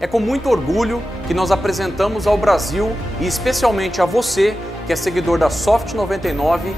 É com muito orgulho que nós apresentamos ao Brasil e especialmente a você, que é seguidor da Soft 99,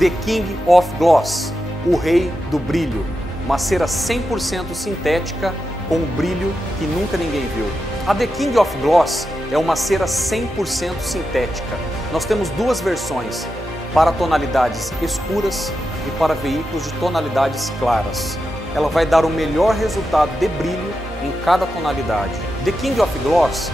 The King of Gloss, o rei do brilho, uma cera 100% sintética com um brilho que nunca ninguém viu. A The King of Gloss é uma cera 100% sintética. Nós temos duas versões, para tonalidades escuras e para veículos de tonalidades claras. Ela vai dar o melhor resultado de brilho em cada tonalidade. The King of Gloss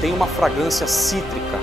tem uma fragrância cítrica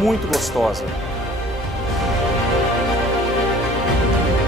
muito gostosa.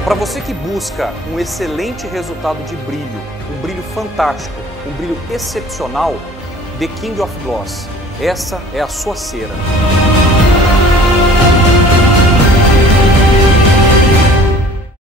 Para você que busca um excelente resultado de brilho, um brilho fantástico, um brilho excepcional, The King of Gloss. Essa é a sua cera.